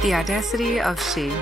The Audacity of She.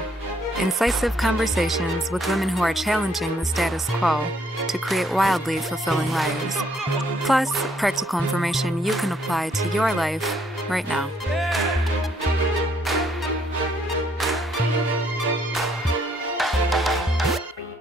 Incisive conversations with women who are challenging the status quo to create wildly fulfilling lives. Plus, practical information you can apply to your life right now.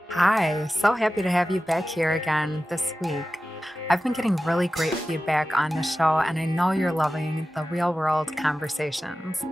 Hi, so happy to have you back here again this week. I've been getting really great feedback on the show, and I know you're loving the real world conversations.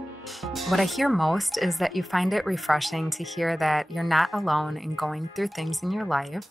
What I hear most is that you find it refreshing to hear that you're not alone in going through things in your life,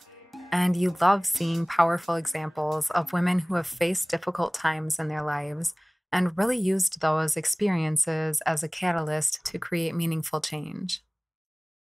and you love seeing powerful examples of women who have faced difficult times in their lives and really used those experiences as a catalyst to create meaningful change.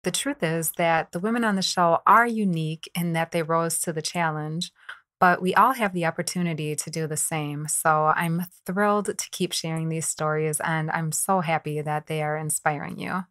The truth is that the women on the show are unique in that they rose to the challenge but we all have the opportunity to do the same. So I'm thrilled to keep sharing these stories, and I'm so happy that they are inspiring you.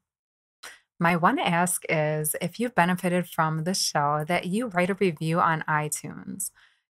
My one ask is if you've benefited from this show, that you write a review on iTunes.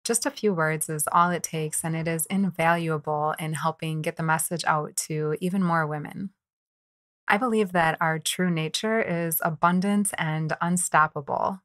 Just a few words is all it takes, and it is invaluable in helping get the message out to even more women. I believe that our true nature is abundant and unstoppable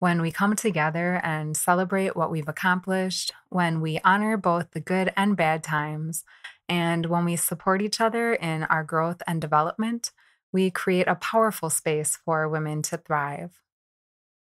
when we come together and celebrate what we've accomplished, when we honor both the good and bad times, and when we support each other in our growth and development, we create a powerful space for women to thrive.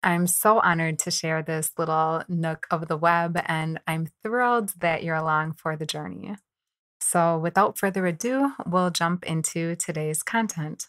I'm so honored to share this little nook of the web, and I'm thrilled that you're along for the journey. So, without further ado, we'll jump into today's content.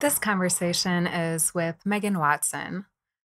This conversation is with Maegan Watson.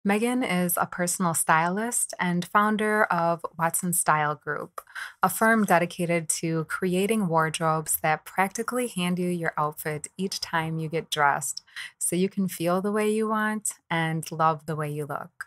Maegan is a personal stylist and founder of Watson Style Group, a firm dedicated to creating wardrobes that practically hand you your outfit each time you get dressed so you can feel the way you want and love the way you look.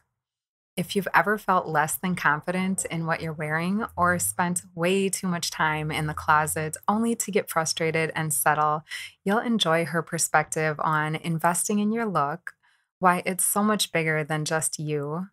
If you've ever felt less than confident in what you're wearing or spent way too much time in the closet only to get frustrated and settle, you'll enjoy her perspective on investing in your look why it's so much bigger than just you,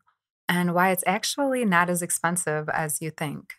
and why it's actually not as expensive as you think.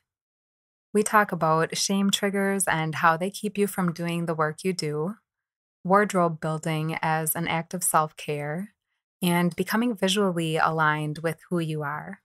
We talk about shame triggers and how they keep you from doing the work you do, wardrobe building as an act of self care, and becoming visually aligned with who you are.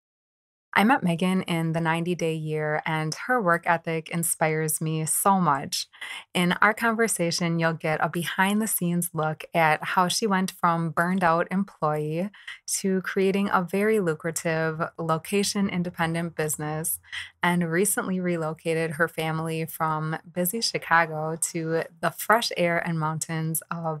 I met Maegan in the 90 day year, and her work ethic inspires me so much. In our conversation, you'll get a behind the scenes look at how she went from burned out employee to creating a very lucrative location independent business and recently relocated her family from busy Chicago to the fresh air and mountains of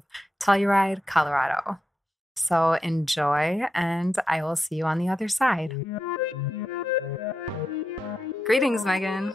Telluride, Colorado. So enjoy, and I will see you on the other side. Greetings, Maegan.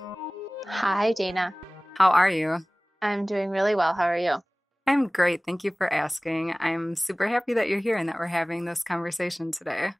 Hi, Dana. How are you? I'm doing really well. How are you? I'm great. Thank you for asking. I'm super happy that you're here and that we're having this conversation today.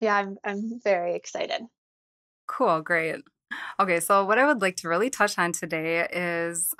Yeah, I'm I'm very excited. Cool, great. Okay, so what I would like to really touch on today is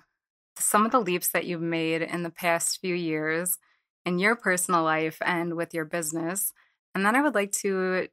some of the leaps that you've made in the past few years in your personal life and with your business. And then I would like to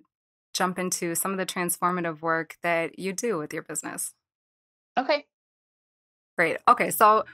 jump into some of the transformative work that you do with your business. Okay. Great. Okay. So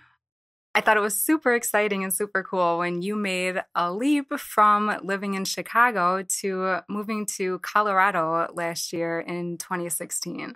I thought it was super exciting and super cool when you made a leap from living in Chicago to moving to Colorado last year in 2016.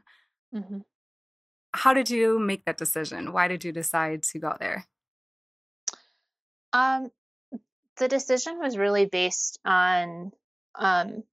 Mm-hmm. How did you make that decision? Why did you decide to go there? Um, the decision was really based on um,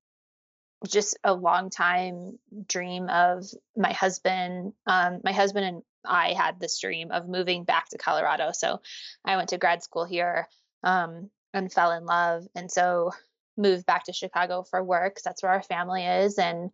just a long time dream of my husband. Um, my husband and I had this dream of moving back to Colorado. So I went to grad school here um, and fell in love. And so moved back to Chicago for work. That's where our family is. And,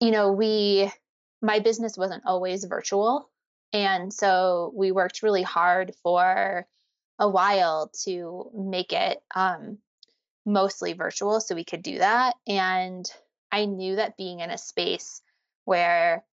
you know, we, my business wasn't always virtual. And so we worked really hard for a while to make it um, mostly virtual so we could do that. And I knew that being in a space where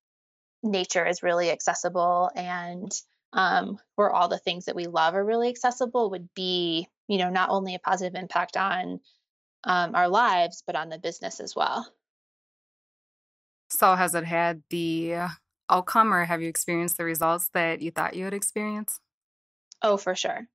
nature is really accessible and um, where all the things that we love are really accessible would be, you know, not only a positive impact on um, our lives, but on the business as well. So, has it had the outcome or have you experienced the results that you thought you would experience? Oh, for sure.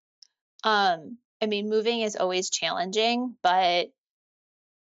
Um, I mean, moving is always challenging, but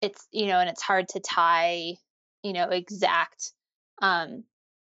it's, you know, and it's hard to tie, you know, exact um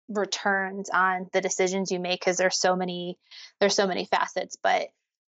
returns on the decisions you make because there's so many there's so many facets, but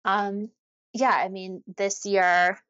um yeah, I mean, this year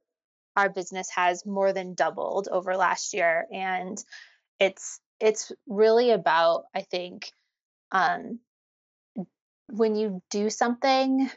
our business has more than doubled over last year and it's it's really about I think um when you do something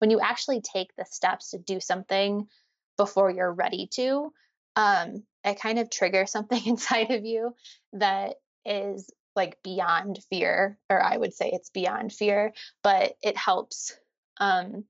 when you actually take the steps to do something before you're ready to, um, it kind of triggers something inside of you that is like beyond fear, or I would say it's beyond fear, but it helps. Um,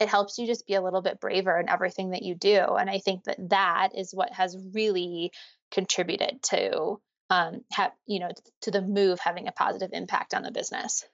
it helps you just be a little bit braver in everything that you do, and I think that that is what has really contributed to um, have you know to the move having a positive impact on the business.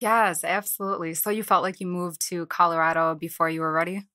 Yes, absolutely. So you felt like you moved to Colorado before you were ready?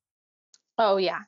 Oh yeah.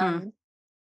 Hmm. Um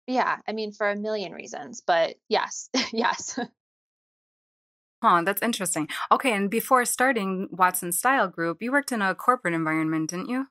yeah, I mean for a million reasons, but yes. yes. Huh, that's interesting. Okay, and before starting Watson Style Group, you worked in a corporate environment, didn't you?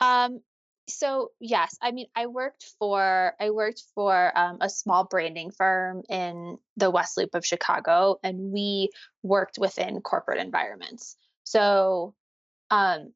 Um so yes, I mean I worked for I worked for um, a small branding firm in the West Loop of Chicago, and we worked within corporate environments. So um,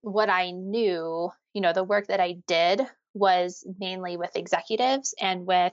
what I knew, you know, the work that I did was mainly with executives and with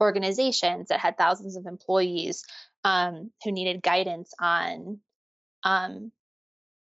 organizations that had thousands of employees um, who needed guidance on um,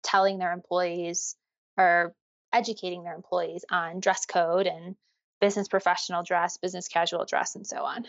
telling their employees or educating their employees on dress code and business professional dress, business casual dress, and so on.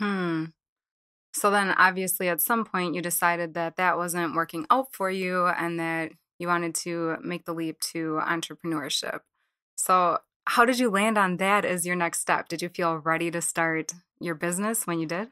Hmm. So then, obviously, at some point, you decided that that wasn't working out for you and that you wanted to make the leap to entrepreneurship. So, how did you land on that as your next step? Did you feel ready to start your business when you did?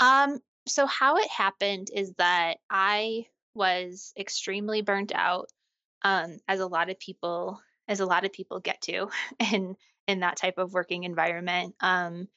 Um, so how it happened is that I was extremely burnt out, um, as a lot of people as a lot of people get to in in that type of working environment. Um,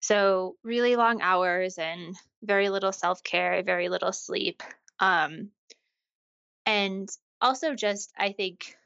so really long hours and very little self-care, very little sleep. Um, and also just I think,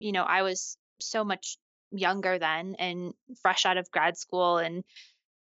you know, I was so much younger then and fresh out of grad school and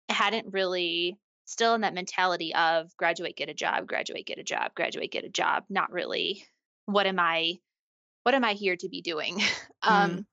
hadn't really still in that mentality of graduate, get a job, graduate, get a job, graduate, get a job, not really what am I what am I here to be doing? Hmm. um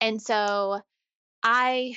and so I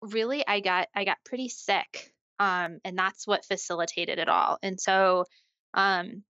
really I got I got pretty sick. Um and that's what facilitated it all. And so um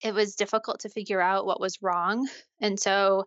it was difficult to figure out what was wrong. And so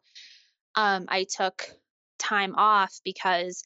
um I took time off because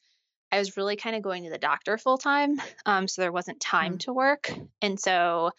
I was really kind of going to the doctor full time. Um, so there wasn't time Hmm. to work. And so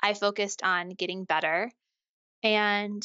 I focused on getting better. And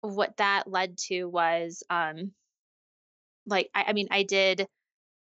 what that led to was um, like, I, I mean, I did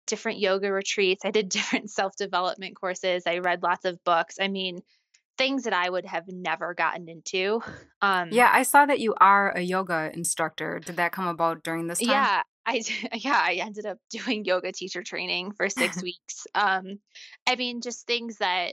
different yoga retreats, I did different self development courses, I read lots of books. I mean, things that I would have never gotten into. Um, Yeah, I saw that you are a yoga instructor. Did that come about during this time? yeah, I yeah, I ended up doing yoga teacher training for six weeks. Um, I mean, just things that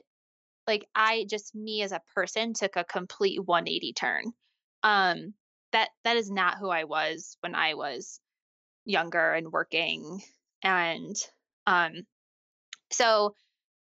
like I just me as a person took a complete 180 turn. Um, that that is not who I was when I was younger and working, and um, so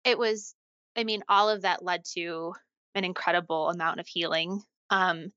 it was. I mean, all of that led to an incredible amount of healing, um,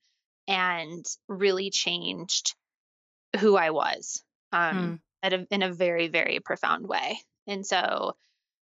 and really changed who I was, um, at a, in a very very profound way. And so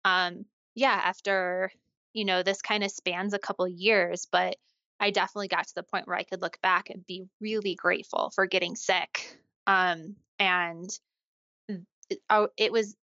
um yeah after you know this kind of spans a couple years but i definitely got to the point where i could look back and be really grateful for getting sick um and it, oh, it was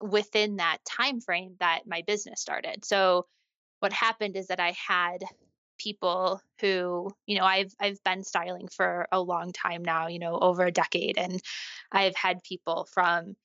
within that time frame that my business started. So what happened is that i had people who you know i've i've been styling for a long time now you know over a decade and i've had people from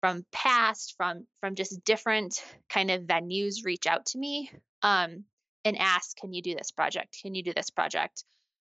from past from from just different kind of venues reach out to me um and ask can you do this project can you do this project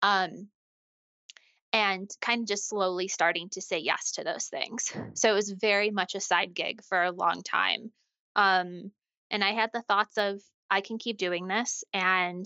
um and kind of just slowly starting to say yes to those things so it was very much a side gig for a long time um and i had the thoughts of i can keep doing this and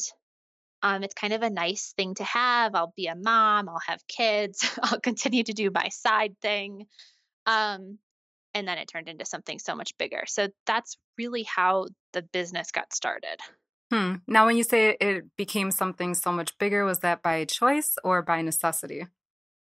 Um, it's kind of a nice thing to have. I'll be a mom, I'll have kids, I'll continue to do my side thing. Um, and then it turned into something so much bigger. So that's really how the business got started. Hmm. Now, when you say it became something so much bigger, was that by choice or by necessity?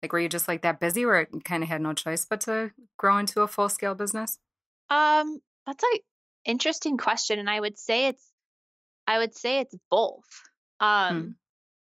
Like, were you just like that busy where it kind of had no choice but to grow into a full scale business? Um, that's an interesting question, and I would say it's, I would say it's both. Um, hmm.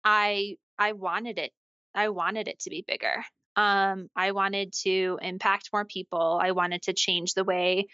I I wanted it, I wanted it to be bigger. Um, I wanted to impact more people. I wanted to change the way,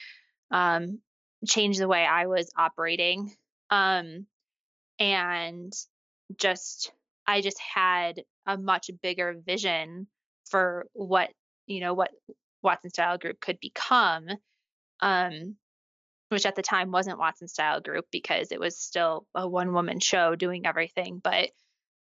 um, change the way I was operating. Um, and just, I just had a much bigger vision for what, you know, what Watson Style Group could become. Um, which at the time wasn't Watson Style Group because it was still a one woman show doing everything. But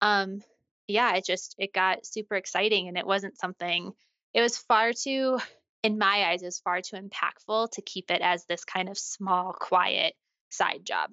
um, yeah, it just it got super exciting and it wasn't something it was far too in my eyes it was far too impactful to keep it as this kind of small, quiet side job.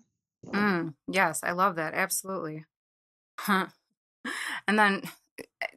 Mm, yes, I love that. Absolutely. Huh. And then eh,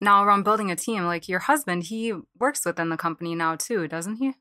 now around building a team, like your husband, he works within the company now too, doesn't he?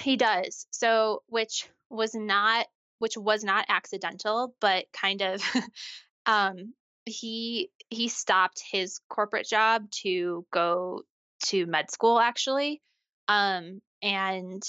He does. So, which was not which was not accidental, but kind of um he he stopped his corporate job to go to med school actually um, and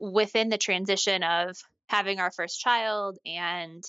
within the transition of having our first child and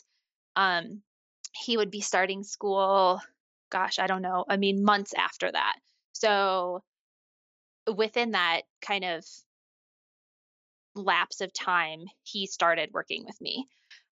um, he would be starting school gosh i don't know i mean months after that so within that kind of lapse of time he started working with me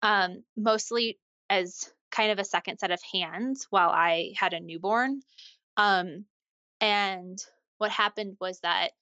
um, mostly as kind of a second set of hands while I had a newborn. Um, and what happened was that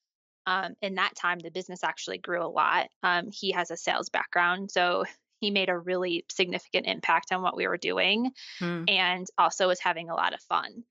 um, in that time, the business actually grew a lot. Um, he has a sales background, so he made a really significant impact on what we were doing hmm. and also was having a lot of fun.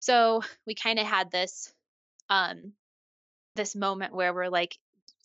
So we kind of had this um, this moment where we're like,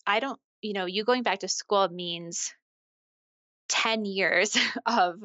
I don't, you know, you going back to school means 10 years of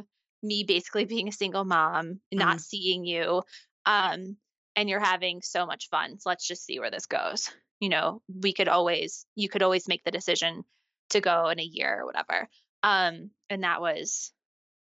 me basically being a single mom, not mm. seeing you, um, and you're having so much fun. So let's just see where this goes. You know, we could always, you could always make the decision to go in a year or whatever. Um, and that was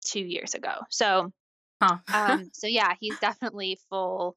two years ago. So, huh. um, so yeah, he's definitely full.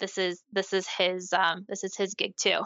This is this is his um this is his gig too.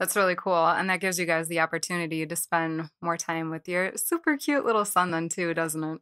That's really cool. And that gives you guys the opportunity to spend more time with your super cute little son, then, too, doesn't it?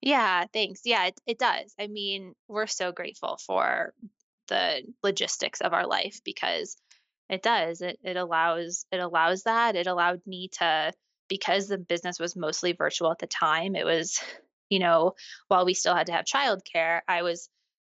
Yeah, thanks. Yeah, it, it does. I mean, we're so grateful for the logistics of our life because it does. It it allows it allows that. It allowed me to because the business was mostly virtual at the time, it was, you know, while we still had to have childcare, I was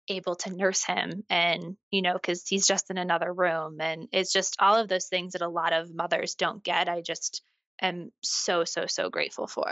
able to nurse him and you know because he's just in another room and it's just all of those things that a lot of mothers don't get i just am so so so grateful for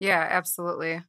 yeah absolutely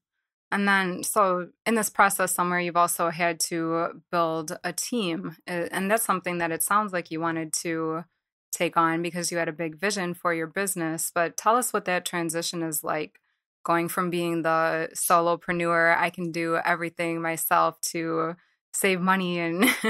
and then, so in this process, somewhere you've also had to build a team. Eh, and that's something that it sounds like you wanted to take on because you had a big vision for your business. But tell us what that transition is like going from being the solopreneur, I can do everything myself to save money and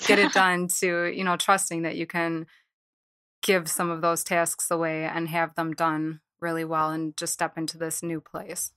get it done to, you know, trusting that you can give some of those tasks away and have them done really well and just step into this new place.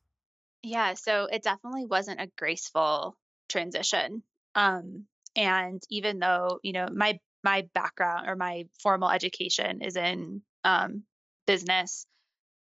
Yeah, so it definitely wasn't a graceful transition. Um, and even though, you know, my my background or my formal education is in um, business,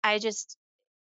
I just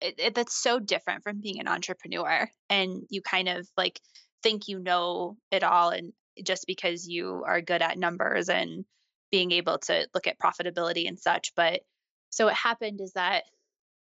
it, it, that's so different from being an entrepreneur and you kind of like think you know it all and just because you are good at numbers and being able to look at profitability and such but so what happened is that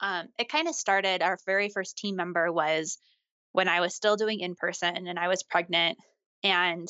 um, it kind of started our very first team member was when I was still doing in person and I was pregnant and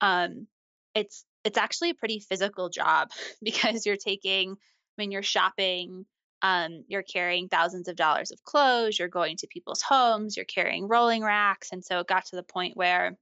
um, it's it's actually a pretty physical job because you're taking when you're shopping um, you're carrying thousands of dollars of clothes you're going to people's homes you're carrying rolling racks and so it got to the point where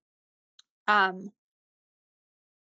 um,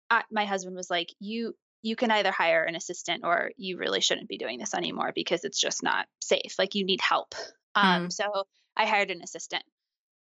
I, my husband was like you you can either hire an assistant or you really shouldn't be doing this anymore because it's just not safe. Like you need help. Um, mm. So I hired an assistant.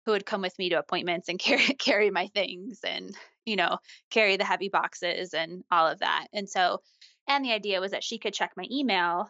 who would come with me to appointments and carry carry my things and you know carry the heavy boxes and all of that and so and the idea was that she could check my email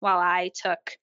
while i took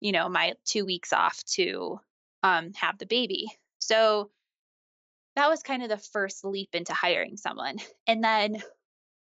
you know my two weeks off to um, have the baby so that was kind of the first leap into hiring someone and then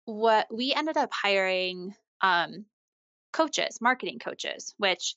what we ended up hiring um, coaches marketing coaches which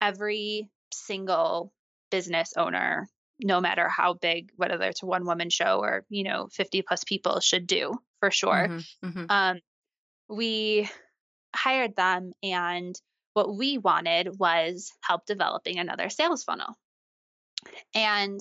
every single business owner no matter how big, whether it's a one woman show or, you know, 50 plus people should do for sure. Mm-hmm, mm-hmm. Um, we hired them and what we wanted was help developing another sales funnel. And,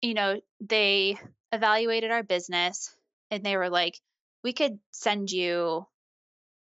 you know, they evaluated our business and they were like, we could send you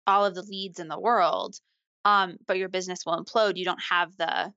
all of the leads in the world, um, but your business will implode. You don't have the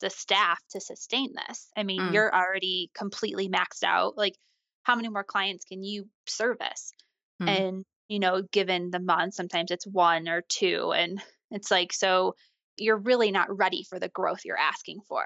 the staff to sustain this. I mean, mm. you're already completely maxed out. Like, how many more clients can you service? Mm. And, you know, given the month, sometimes it's one or two. And it's like, so you're really not ready for the growth you're asking for.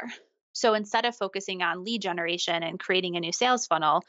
So instead of focusing on lead generation and creating a new sales funnel,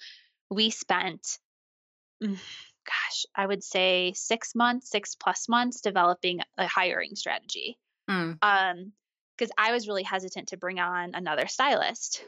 we spent, gosh, I would say six months, six plus months developing a hiring strategy. Mm. Um, because I was really hesitant to bring on another stylist.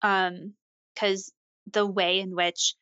Um, because the way in which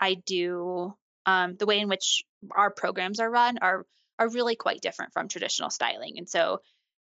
I do, um, the way in which our programs are run are are really quite different from traditional styling, and so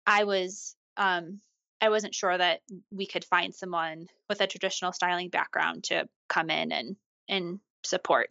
I was um, I wasn't sure that we could find someone with a traditional styling background to come in and and support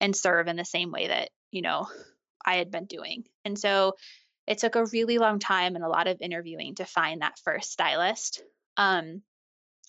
and serve in the same way that you know I had been doing, and so it took a really long time and a lot of interviewing to find that first stylist. Um,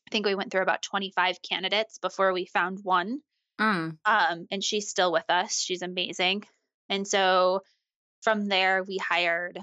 I think we went through about 25 candidates before we found one. Mm. Um, and she's still with us. She's amazing. And so from there, we hired.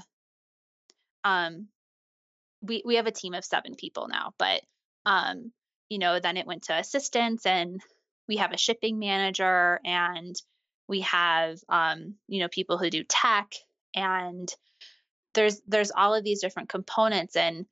Um, we we have a team of seven people now, but um, you know, then it went to assistants, and we have a shipping manager, and we have um, you know, people who do tech, and there's there's all of these different components and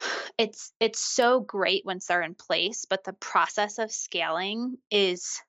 it's it's so great once they're in place but the process of scaling is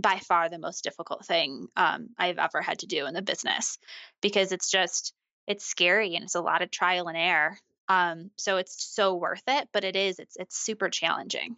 by far the most difficult thing um, i've ever had to do in the business because it's just it's scary and it's a lot of trial and error. Um, so it's so worth it but it is it's it's super challenging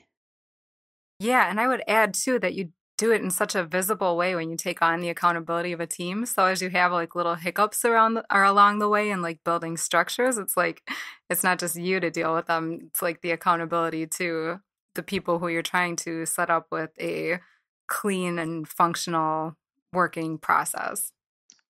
yeah and i would add too that you do it in such a visible way when you take on the accountability of a team. So as you have like little hiccups around the, or along the way and like building structures, it's like it's not just you to deal with them. It's like the accountability to the people who you're trying to set up with a clean and functional working process.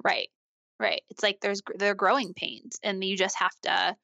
Right. Right. It's like there's they're growing pains and you just have to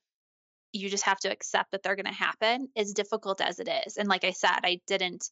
you just have to accept that they're going to happen as difficult as it is. And like I said, I didn't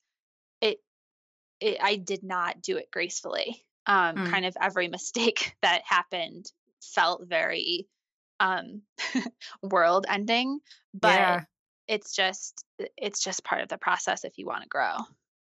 it it, I did not do it gracefully. Um, mm. Kind of every mistake that happened felt very um, world ending, but yeah. it's just it's just part of the process if you want to grow.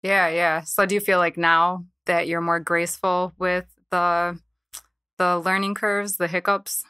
Yeah, yeah. So do you feel like now that you're more graceful with the the learning curves, the hiccups?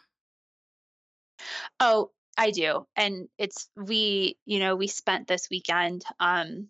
Oh, I do. And it's we, you know, we spent this weekend um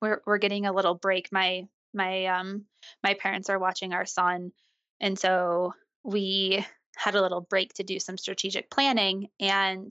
we're we're getting a little break. My my um my parents are watching our son, and so we had a little break to do some strategic planning and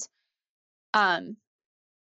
um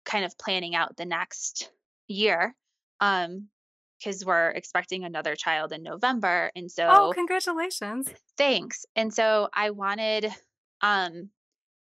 kind of planning out the next year um because we're expecting another child in November and so Oh, congratulations. Thanks. And so I wanted um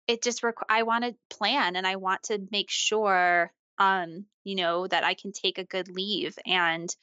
it just requ- I want to plan and I want to make sure um, you know, that I can take a good leave and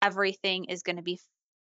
everything is going to be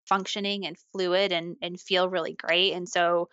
functioning and fluid and and feel really great. And so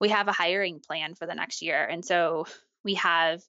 we have a hiring plan for the next year. And so we have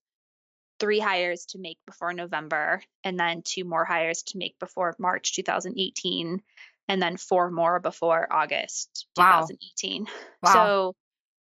three hires to make before November and then two more hires to make before March 2018 and then four more before August 2018. Wow. Wow. So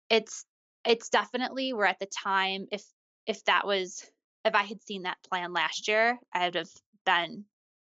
it's it's definitely we're at the time if if that was if I had seen that plan last year, I would have been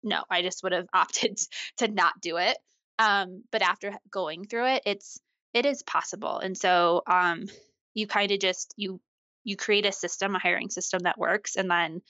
no, I just would have opted to not do it. Um, but after going through it, it's it is possible. And so um, you kind of just you you create a system, a hiring system that works, and then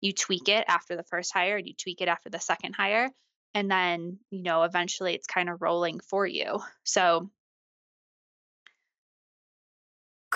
you tweak it after the first hire and you tweak it after the second hire and then you know eventually it's kind of rolling for you so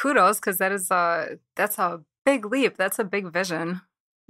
kudos because that is a that's a big leap that's a big vision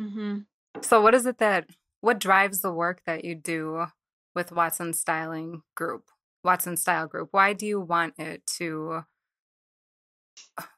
mm-hmm. so what is it that what drives the work that you do with watson styling group watson style group why do you want it to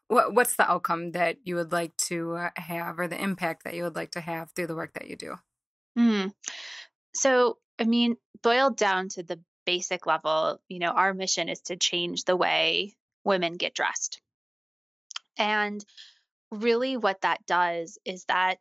what what's the outcome that you would like to have or the impact that you would like to have through the work that you do mm-hmm. so i mean boiled down to the basic level you know our mission is to change the way women get dressed and really what that does is that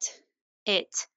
it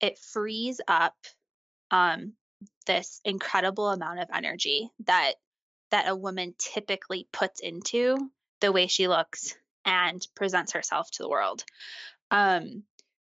it frees up um, this incredible amount of energy that that a woman typically puts into the way she looks and presents herself to the world. Um,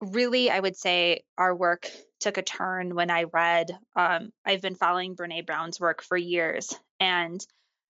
really, I would say our work took a turn when I read. Um, I've been following Brene Brown's work for years, and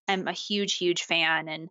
I'm a huge, huge fan. And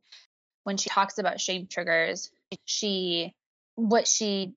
when she talks about shame triggers, she what she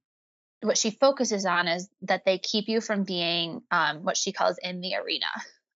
what she focuses on is that they keep you from being um, what she calls in the arena.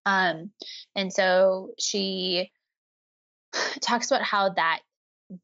Um, and so she talks about how that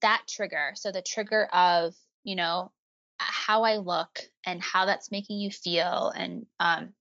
that trigger, so the trigger of you know how I look and how that's making you feel, and um,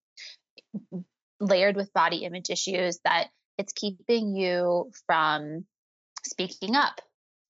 layered with body image issues, that it's keeping you from speaking up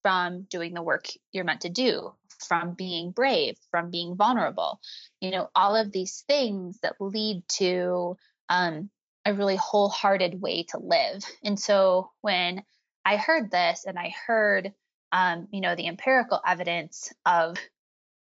from doing the work you're meant to do, from being brave, from being vulnerable. You know, all of these things that lead to um, a really wholehearted way to live. And so when I heard this and I heard, um, you know, the empirical evidence of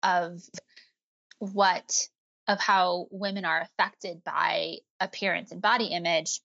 of what of how women are affected by appearance and body image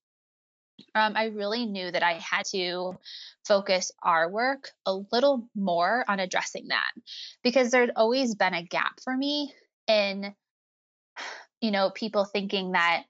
um, I really knew that I had to focus our work a little more on addressing that because there'd always been a gap for me in, you know, people thinking that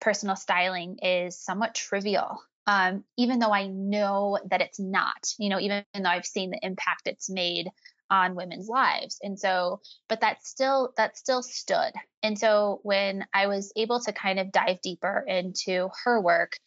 personal styling is somewhat trivial. Um, even though I know that it's not, you know, even though I've seen the impact it's made on women's lives. And so, but that still, that still stood. And so when I was able to kind of dive deeper into her work,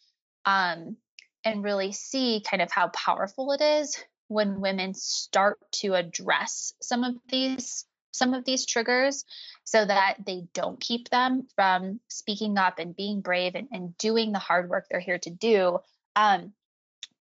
um, and really see kind of how powerful it is when women start to address some of these some of these triggers so that they don't keep them from speaking up and being brave and, and doing the hard work they're here to do. Um,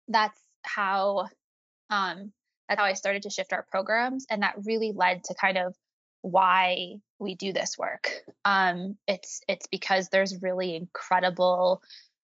that's how um, that's how i started to shift our programs and that really led to kind of why we do this work. Um, it's it's because there's really incredible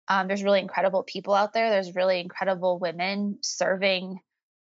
um, there's really incredible people out there. There's really incredible women serving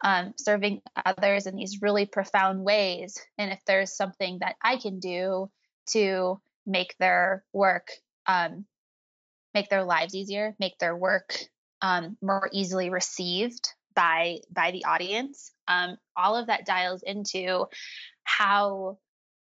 um, serving others in these really profound ways. And if there's something that I can do to make their work, um, make their lives easier, make their work um, more easily received by by the audience, um, all of that dials into how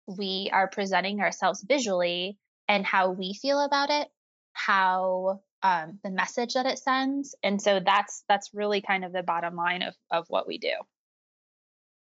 we are presenting ourselves visually and how we feel about it, how um, the message that it sends. And so that's that's really kind of the bottom line of of what we do.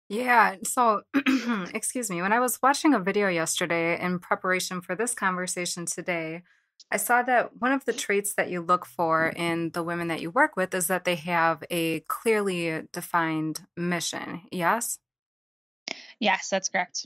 Yeah so excuse me. When i was watching a video yesterday in preparation for this conversation today i saw that one of the traits that you look for in the women that you work with is that they have a clearly defined mission. Yes? Yes that's correct.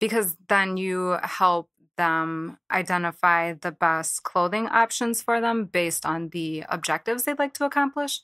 Because then you help them identify the best clothing options for them based on the objectives they'd like to accomplish?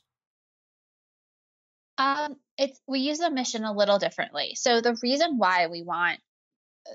Um, it's we use the mission a little differently. So the reason why we want,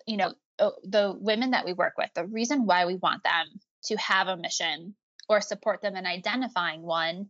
you know, the women that we work with, the reason why we want them to have a mission or support them in identifying one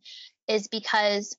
is because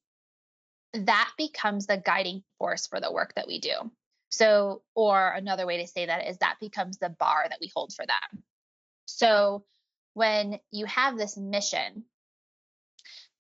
that becomes the guiding force for the work that we do. So, or another way to say that is that becomes the bar that we hold for them. So, when you have this mission,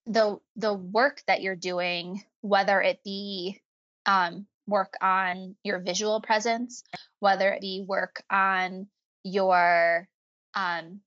the the work that you're doing, whether it be um, work on your visual presence, whether it be work on your um,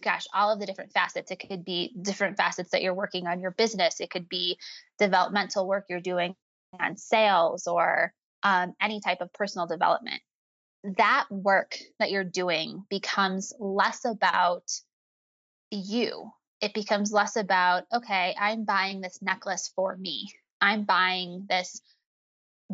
gosh, all of the different facets. It could be different facets that you're working on your business. It could be developmental work you're doing on sales or um, any type of personal development. that work that you're doing becomes less about you. It becomes less about, okay, I'm buying this necklace for me. I'm buying this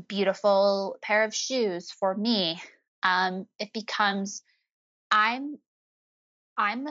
beautiful pair of shoes for me. Um, it becomes, I'm, I'm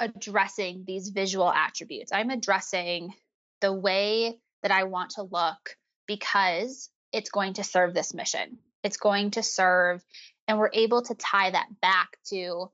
addressing these visual attributes. I'm addressing the way that I want to look because it's going to serve this mission. It's going to serve, and we're able to tie that back to,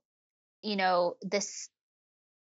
you know, this.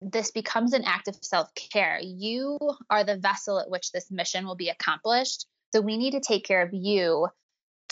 This becomes an act of self care. You are the vessel at which this mission will be accomplished. So we need to take care of you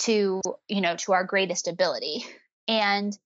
to, you know, to our greatest ability. And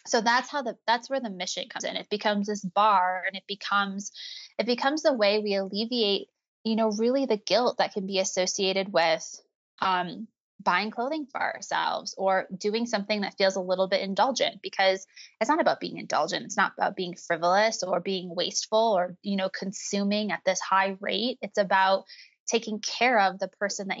so that's how the that's where the mission comes in. It becomes this bar and it becomes it becomes the way we alleviate you know, really the guilt that can be associated with um, buying clothing for ourselves or doing something that feels a little bit indulgent because it's not about being indulgent. It's not about being frivolous or being wasteful or, you know, consuming at this high rate. It's about taking care of the person that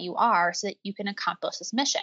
you are so that you can accomplish this mission.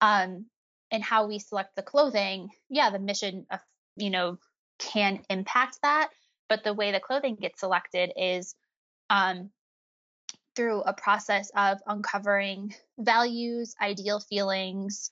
Um, and how we select the clothing, yeah, the mission, of, you know, can impact that. But the way the clothing gets selected is um, through a process of uncovering values, ideal feelings,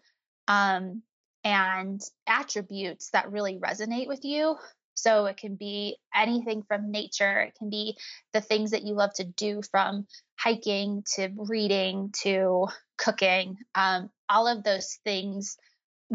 um, and attributes that really resonate with you. So it can be anything from nature, it can be the things that you love to do from hiking to reading to cooking. Um, all of those things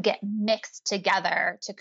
get mixed together to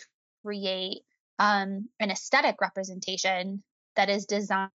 create um, an aesthetic representation that is designed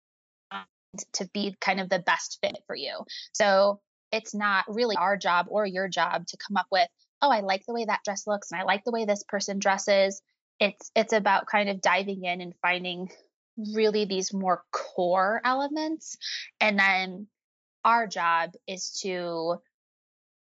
to be kind of the best fit for you. So it's not really our job or your job to come up with, oh, I like the way that dress looks and I like the way this person dresses. It's it's about kind of diving in and finding really these more core elements. And then our job is to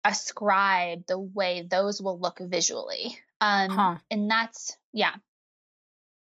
ascribe the way those will look visually. Um, huh. and that's yeah.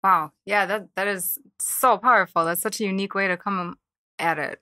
Wow. Yeah, that that is so powerful. That's such a unique way to come at it.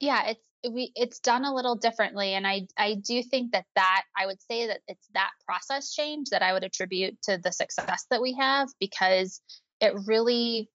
Yeah, it's we it's done a little differently and I I do think that that I would say that it's that process change that I would attribute to the success that we have because it really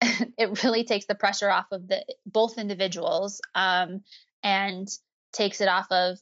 it really takes the pressure off of the both individuals um, and takes it off of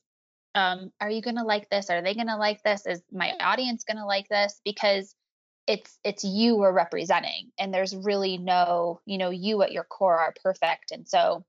um, are you going to like this? Are they going to like this? Is my audience going to like this? Because it's it's you we're representing and there's really no you know you at your core are perfect. And so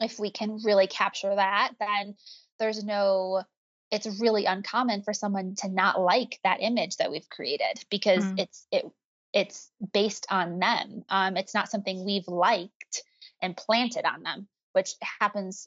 if we can really capture that then there's no it's really uncommon for someone to not like that image that we've created because mm. it's it it's based on them. Um it's not something we've liked and planted on them which happens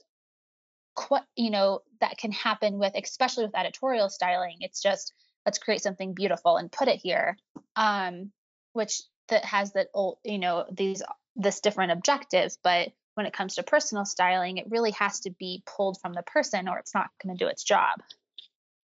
quite you know that can happen with especially with editorial styling. It's just let's create something beautiful and put it here um, which that has that old you know these this different objective but when it comes to personal styling it really has to be pulled from the person or it's not going to do its job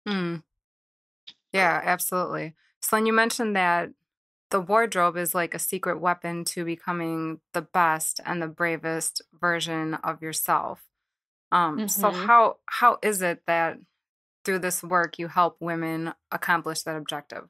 mm. yeah absolutely so then you mentioned that the wardrobe is like a secret weapon to becoming the best and the bravest version of yourself um, mm-hmm. so how how is it that through this work you help women accomplish that objective?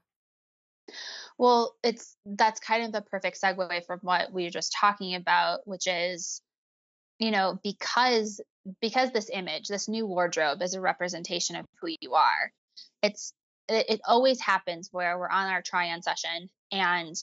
Well, it's that's kind of the perfect segue from what we were just talking about, which is, you know, because because this image, this new wardrobe is a representation of who you are. It's it, it always happens where we're on our try on session and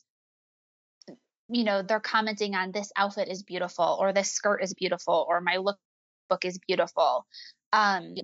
you know, they're commenting on this outfit is beautiful or this skirt is beautiful or my lookbook is beautiful. Um,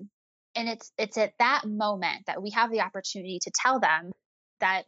and it's it's at that moment that we have the opportunity to tell them that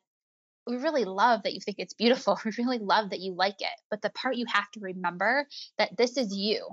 we really love that you think it's beautiful. We really love that you like it but the part you have to remember that this is you.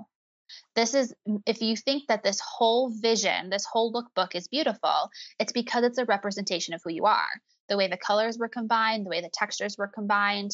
This is if you think that this whole vision this whole lookbook is beautiful it's because it's a representation of who you are. The way the colors were combined the way the textures were combined.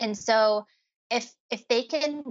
And so if if they can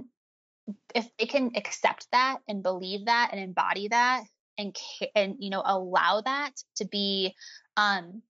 if they can accept that and believe that and embody that and and you know allow that to be um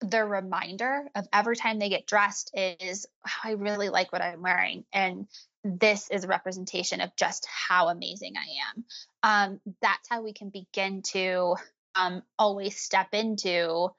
their reminder of every time they get dressed is oh, I really like what I'm wearing and this is a representation of just how amazing I am. Um, that's how we can begin to um, always step into,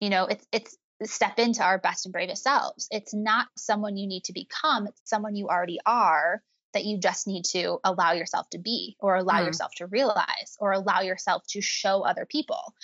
you know, it's it's step into our best and bravest selves. It's not someone you need to become, it's someone you already are that you just need to allow yourself to be or allow mm. yourself to realize or allow yourself to show other people.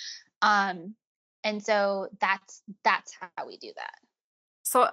Um and so that's that's how we do that. So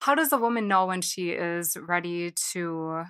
how does a woman know when she is ready to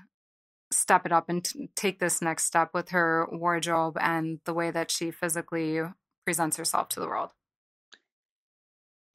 step it up and t- take this next step with her wardrobe and the way that she physically presents herself to the world?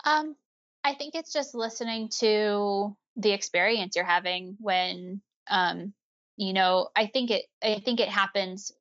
Um, I think it's just listening to the experience you're having when, um, you know, I think it, I think it happens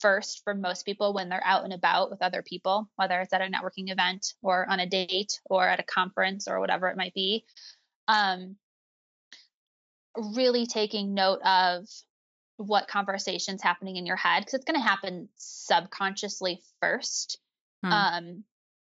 first for most people when they're out and about with other people, whether it's at a networking event or on a date or at a conference or whatever it might be. Um, really taking note of what conversations happening in your head because it's going to happen subconsciously first hmm. um,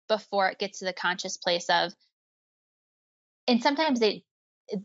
before it gets to the conscious place of and sometimes they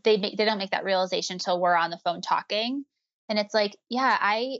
they make they don't make that realization until we're on the phone talking and it's like yeah i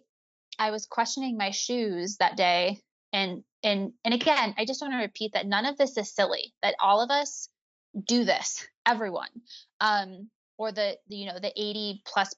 i was questioning my shoes that day and and and again i just want to repeat that none of this is silly that all of us do this everyone um or the, the you know the 80 plus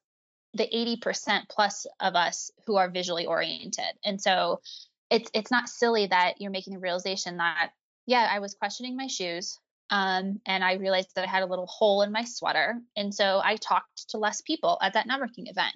the 80% plus of us who are visually oriented and so it's it's not silly that you're making the realization that yeah i was questioning my shoes um, and I realized that I had a little hole in my sweater. And so I talked to less people at that networking event.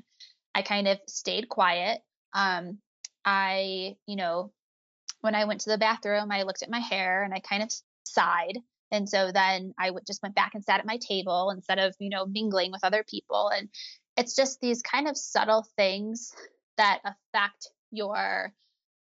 I kind of stayed quiet. Um, I, you know, when I went to the bathroom, I looked at my hair and I kind of sighed. And so then I would just went back and sat at my table instead of, you know, mingling with other people. And it's just these kind of subtle things that affect your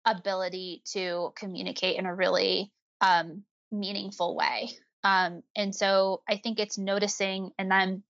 ability to communicate in a really um, meaningful way. Um, and so I think it's noticing. And then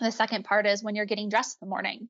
the second part is when you're getting dressed in the morning.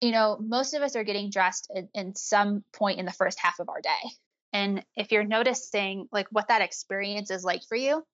You know, most of us are getting dressed in, in some point in the first half of our day. And if you're noticing like what that experience is like for you,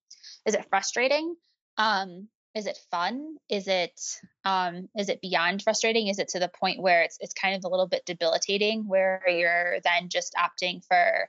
is it frustrating? Um, is it fun? Is it um, is it beyond frustrating? Is it to the point where it's it's kind of a little bit debilitating, where you're then just opting for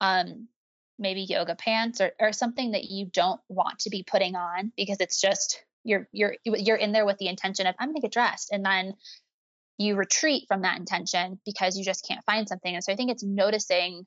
um, maybe yoga pants or, or something that you don't want to be putting on because it's just you're you're you're in there with the intention of I'm going to get dressed and then you retreat from that intention because you just can't find something. And so I think it's noticing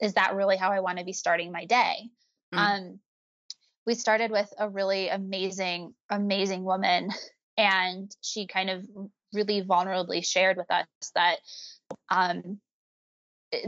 is that really how I want to be starting my day? Mm. Um we started with a really amazing amazing woman and she kind of really vulnerably shared with us that um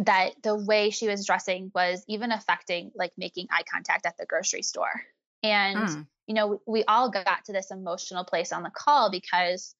that the way she was dressing was even affecting like making eye contact at the grocery store. And, mm. you know, we all got to this emotional place on the call because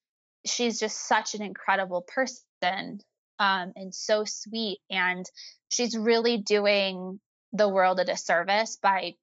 she's just such an incredible person um, and so sweet. And she's really doing the world a disservice by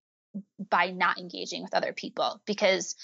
by not engaging with other people because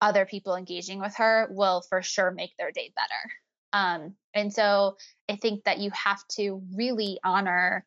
other people engaging with her will for sure make their day better. Um, and so I think that you have to really honor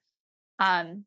um,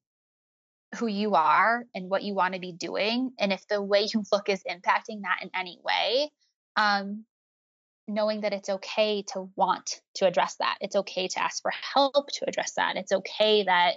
who you are and what you want to be doing. And if the way you look is impacting that in any way, um, knowing that it's okay to want to address that. It's okay to ask for help to address that. It's okay that,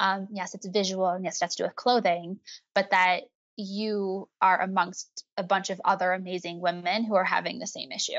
um, yes, it's visual and yes, it has to do with clothing, but that you are amongst a bunch of other amazing women who are having the same issue.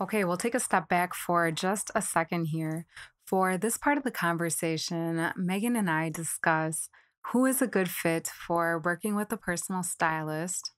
Okay, we'll take a step back for just a second here. For this part of the conversation, Maegan and I discuss who is a good fit for working with a personal stylist,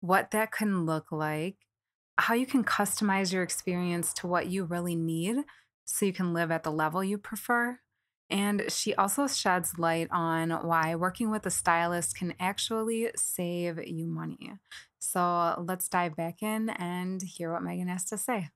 what that can look like, how you can customize your experience to what you really need so you can live at the level you prefer. And she also sheds light on why working with a stylist can actually save you money. So let's dive back in and hear what Maegan has to say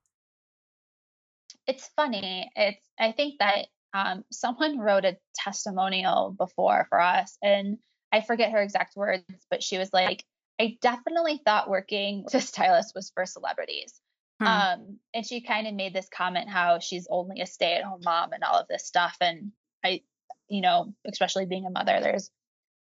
it's funny. It's I think that um, someone wrote a testimonial before for us, and I forget her exact words, but she was like, "I definitely thought working with a stylist was for celebrities." Hmm. Um, and she kind of made this comment how she's only a stay-at-home mom and all of this stuff, and I, you know, especially being a mother, there's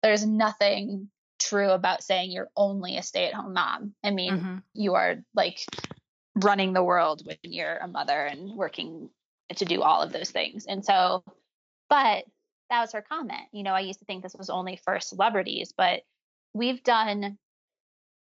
there's nothing true about saying you're only a stay-at-home mom. I mean, mm-hmm. you are like running the world when you're a mother and working to do all of those things. And so, but that was her comment. You know, I used to think this was only for celebrities, but we've done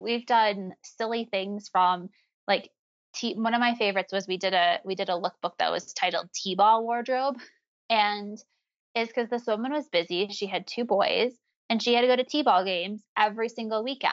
we've done silly things from like T- one of my favorites was we did a we did a lookbook that was titled T-ball wardrobe and is because this woman was busy. She had two boys and she had to go to T-ball games every single weekend.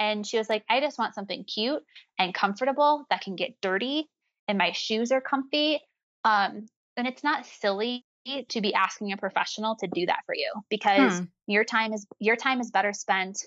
And she was like, I just want something cute and comfortable that can get dirty and my shoes are comfy. Um, and it's not silly to be asking a professional to do that for you because hmm. your time is your time is better spent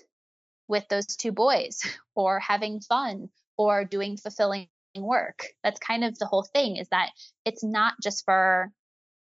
with those two boys or having fun or doing fulfilling work. That's kind of the whole thing is that it's not just for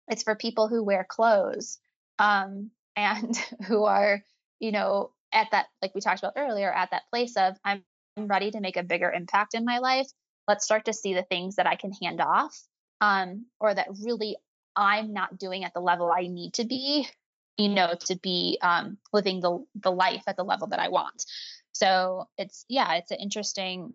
it's for people who wear clothes um, and who are, you know, at that like we talked about earlier at that place of I'm ready to make a bigger impact in my life. Let's start to see the things that I can hand off um, or that really I'm not doing at the level I need to be, you know, to be um, living the the life at the level that I want. So it's yeah, it's an interesting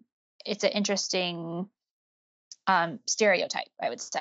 it's an interesting um, stereotype, I would say.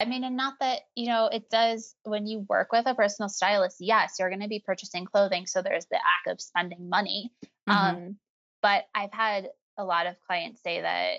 I mean, and not that, you know, it does when you work with a personal stylist, yes, you're going to be purchasing clothing. So there's the act of spending money. Mm-hmm. Um, but I've had a lot of clients say that,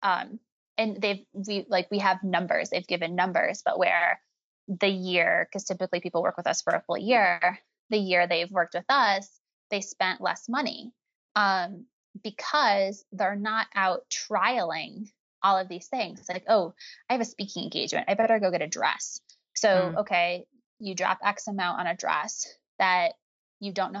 um, and they've, we like, we have numbers, they've given numbers, but where the year, because typically people work with us for a full year, the year they've worked with us, they spent less money. Um, because they're not out trialing all of these things. Like, oh, I have a speaking engagement. I better go get a dress. So, mm. okay, you drop X amount on a dress that you don't know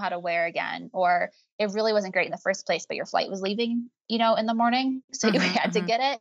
how to wear again, or it really wasn't great in the first place, but your flight was leaving, you know, in the morning. So mm-hmm, you had mm-hmm. to get it.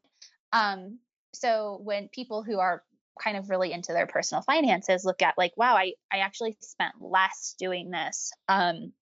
Um, so when people who are kind of really into their personal finances look at like, wow, I, I actually spent less doing this. Um,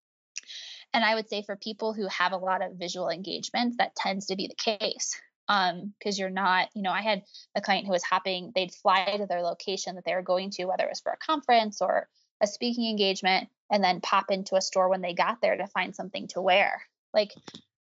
and I would say for people who have a lot of visual engagements, that tends to be the case. Um, because you're not, you know, I had a client who was hopping, they'd fly to their location that they were going to, whether it was for a conference or a speaking engagement, and then pop into a store when they got there to find something to wear. Like,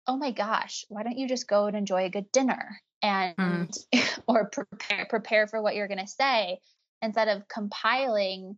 oh my gosh, why don't you just go and enjoy a good dinner and mm. or prepare prepare for what you're going to say instead of compiling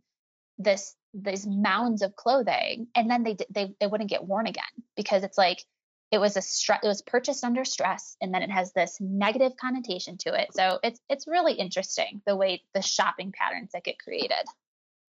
this these mounds of clothing and then they they they wouldn't get worn again because it's like it was a stress it was purchased under stress and then it has this negative connotation to it. So it's it's really interesting the way the shopping patterns that get created.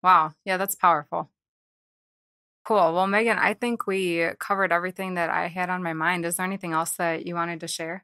Wow. Yeah that's powerful. Cool. Well Maegan i think we covered everything that i had on my mind. Is there anything else that you wanted to share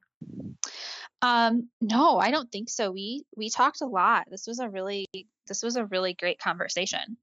um no i don't think so we we talked a lot this was a really this was a really great conversation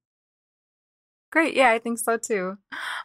Great. Yeah, I think so too.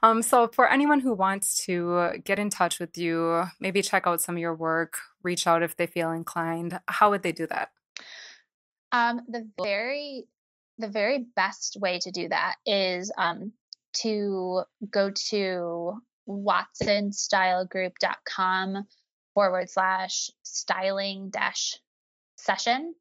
Um, so, for anyone who wants to get in touch with you, maybe check out some of your work, reach out if they feel inclined, how would they do that? Um, the very the very best way to do that is um, to go to watsonstylegroup.com forward slash styling dash session.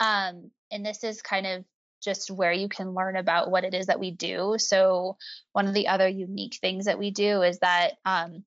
Um, and this is kind of just where you can learn about what it is that we do. So, one of the other unique things that we do is that um,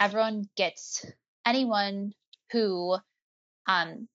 everyone gets anyone who um,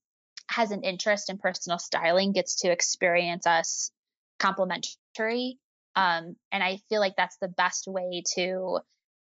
has an interest in personal styling gets to experience us complimentary. Um, and I feel like that's the best way to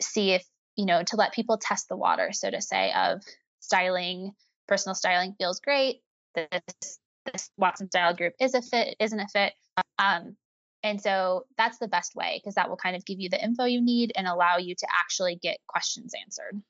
see if, you know, to let people test the water, so to say, of styling, personal styling feels great. This this Watson style group is a fit, isn't a fit. Um, and so that's the best way because that will kind of give you the info you need and allow you to actually get questions answered.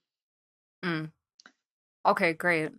Mm. Okay, great.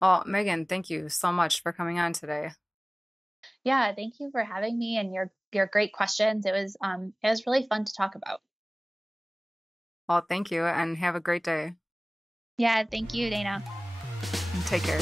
Well, Maegan, thank you so much for coming on today. Yeah, thank you for having me and your your great questions. It was um it was really fun to talk about. Well, thank you and have a great day. Yeah, thank you, Dana. Take care.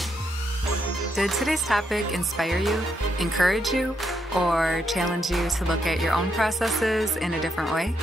Did today's topic inspire you, encourage you, or challenge you to look at your own processes in a different way?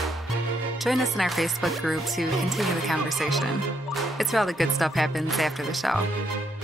Join us in our Facebook group to continue the conversation. It's where all the good stuff happens after the show.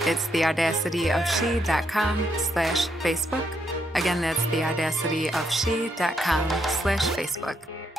It's theaudacityofshe.com slash Facebook. Again, that's theaudacityofshe.com slash Facebook.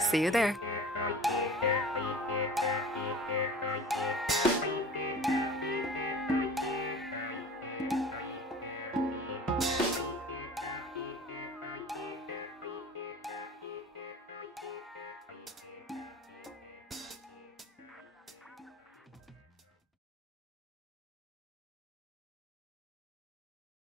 See you there.